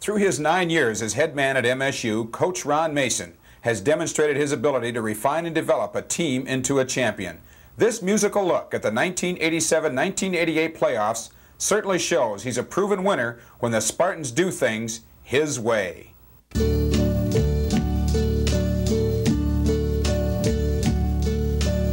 Through his nine years as head man at MSU, Coach Ron Mason has demonstrated his ability to refine and develop a team into a champion. This musical look at the 1987-1988 playoffs certainly shows he's a proven winner when the Spartans do things his way.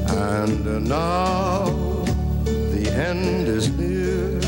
And now the end is near,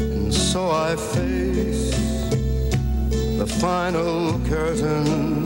and so I face the final curtain.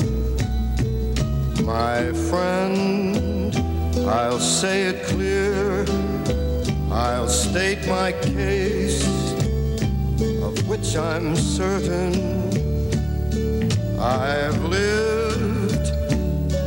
My friend, I'll say it clear, I'll state my case, of which I'm certain. I've lived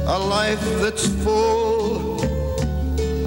a life that's full.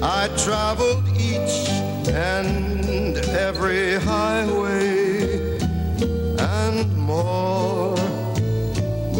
I traveled each and every highway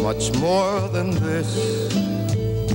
much more than this.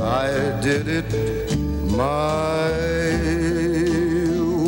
I did it my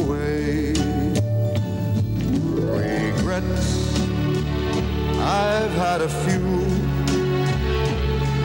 way. Regrets, I've had a few,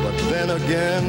but then again,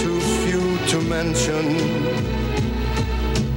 too few to mention.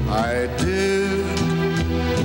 I did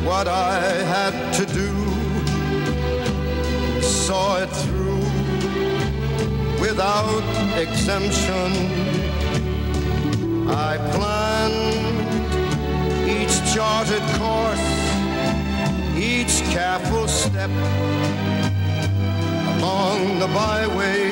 what I had to do, saw it through without exemption. I planned each charted course, each careful step along the byway,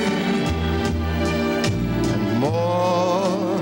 and more,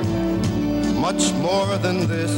much more than this,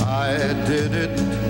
I did it